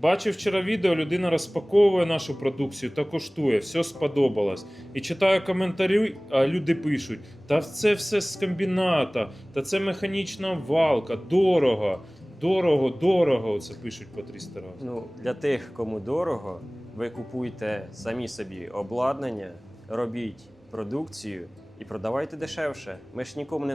Бачив вчора відео, людина розпаковує нашу продукцію та коштує, все сподобалось. І читаю коментарі, а люди пишуть: та це все з комбіната, та це механічна валка, дорого, дорого, дорого. Оце пишуть по 300 разів. Ну, для тих, кому дорого, ви купуйте самі собі обладнання, робіть продукцію і продавайте дешевше. Ми ж нікому не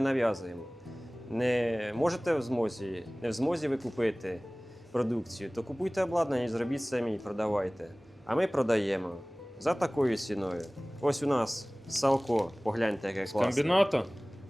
нав'язуємо. Не можете в змозі, не в змозі ви купити продукцію, то купуйте обладнання і зробіть самі, продавайте. А ми продаємо за такою ціною. Ось у нас салко, погляньте, яке З класне. комбіната?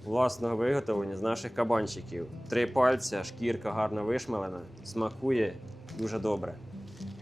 власного виготовлення з наших кабанчиків. Три пальця, шкірка гарно вишмалена, смакує дуже добре.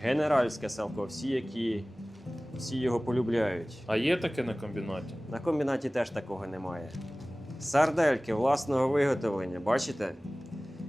Генеральське салко, всі, які всі його полюбляють. А є таке на комбінаті? На комбінаті теж такого немає. Сардельки власного виготовлення, бачите?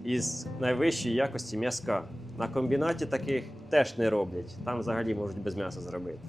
Із найвищої якості м'язка. На комбінаті таких теж не роблять. Там взагалі можуть без м'яса зробити.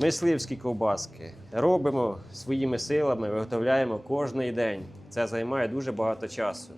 Мисливські ковбаски робимо своїми силами, виготовляємо кожний день. Це займає дуже багато часу.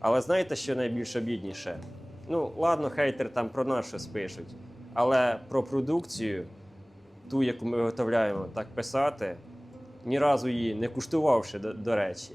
Але знаєте, що найбільш обідніше? Ну, ладно, хейтери там про нас щось пишуть. Але про продукцію, ту, яку ми виготовляємо, так писати, ні разу її не куштувавши, до, до речі.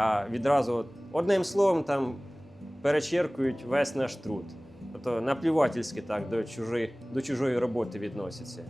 А відразу одним словом там перечеркують весь наш труд. Тобто наплівательськи так до, чужої, до чужої роботи відносяться.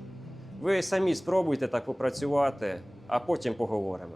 Ви самі спробуйте так попрацювати, а потім поговоримо.